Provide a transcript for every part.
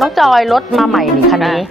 น้องจอยรถมาใหม่นี่คันนี้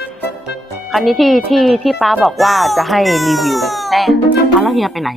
คันนี้ที่ที่ที่ป้าบอกว่าจะให้รีวิวแน่เอาแล้วเฮียไปไหน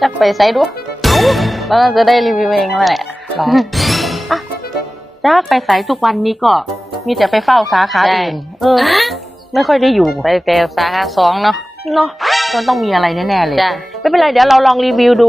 จักไปไซดูแล้วจะได้รีวิวเองนั่นแหละหรออะจ้าไปสายทุกวันนี้ก็มีแต่ไปเฝ้าสาขาใช่อื่นเออ ไม่ค่อยได้อยู่ไปแต่สาขาสองเนาะเนาะมันต้องมีอะไรแน่ๆเลยจ้ะไม่เป็นไรเดี๋ยวเราลองรีวิวดู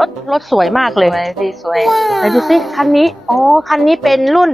รถรถสวยมากสเลยวยที่สวยไหนดูสิคันนี้อ๋อคันนี้เป็นรุ่น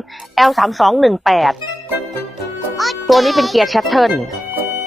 L 3 2 1 8ตัวนี้เป็นเกียร์ชัตเทิล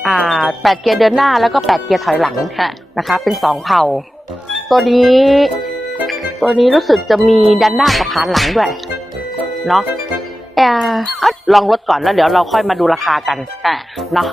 อ่าแปดเกียร์เดินหน้าแล้วก็แปดเกียร์ถอยหลังค่ะนะคะ เป็นสองเผาตัวนี้ ตัวนี้รู้สึกจะมีดันหน้ากับผานหลังด้วยเนาะเอ่อเอาลองรถก่อนแล้วเดี๋ยวเราค่อยมาดูราคากันค่ะเนาะ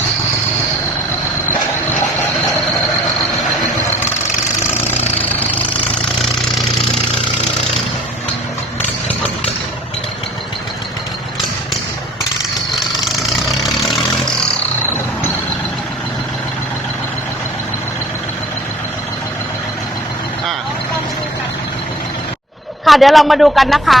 ค่ะเดี๋ยวเรามาดูกันนะคะ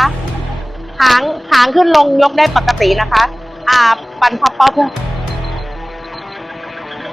หางหางขึ้นลงยกได้ปกตินะคะ อ่า ปันพับเป้าเพื่อ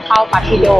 เข้าปัดวิดีโอ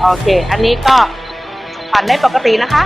โอเค อันนี้ก็ปั่นได้ปกตินะคะ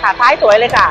ขาท้ายสวยเลยค่ะ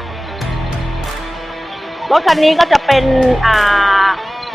รถคันนี้ก็จะเป็นอ่า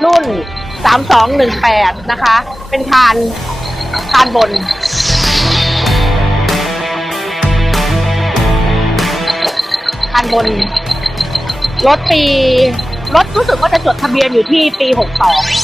รุ่น 3218 นะคะ เป็นคานคานบนานบน รถปีรถรู้สึกว่าจะจดทะเบียนอยู่ที่ปี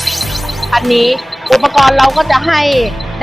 62คันนี้อุปกรณ์เราก็จะให้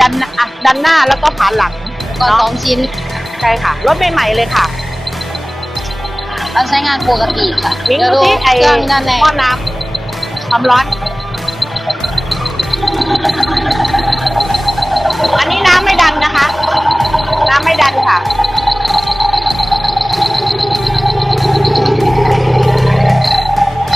ดันอะดันหน้าแล้วก็ผานหลังก็เนาะสองชิ้นใช่ค่ะ รถใหม่ๆเลยค่ะเราใช้งานปกติค่ะมิ้งเดี๋ยวดูที่ไอ้เครื่องด้านในหม้อน้ำความร้อน อันนี้น้ำไม่ดัน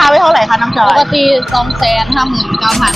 าคาไว้เท่าไหร่คะน้องจอปยกติสองแสนห้าหมื่นเก้าพัน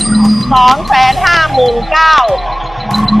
สองแสนห้าหมื่นเก้า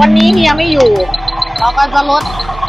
วันนี้เฮียไม่อยู่ เราก็จะลด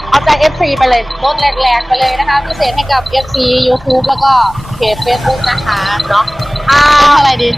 เอาใจ FC ไปเลย ลดแหลกๆไปเลยนะคะ พิเศษให้กับ FC YouTube แล้วก็เพจ Facebook นะคะเนาะอ่าเป็นเท่าไหร่ดี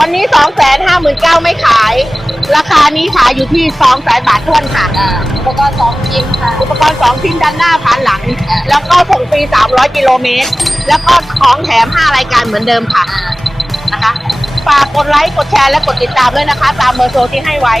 วันนี้สองแสนห้าหมื่นเก้าไม่ขาย ราคานี้ขายอยู่ที่สองแสนบาททวนค่ะอ่าอุปกรณ์สองชิ้นค่ะ อุปกรณ์สองชิ้นด้านหน้าผ่านหลัง แล้วก็ส่งฟรีสามร้อยกิโลเมตร แล้วก็ของแถมห้ารายการเหมือนเดิมค่ะนะคะ ฝากกดไลค์กดแชร์และกดติดตามด้วยนะคะ ตามเบอร์โทรที่ให้ไว้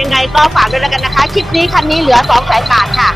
ยังไงก็ฝากด้วยแล้วกันนะคะ คลิปนี้คันนี้เหลือสองแสนบาทค่ะ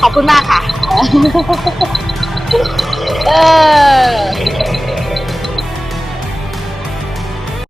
ขอบคุณมากค่ะ เออ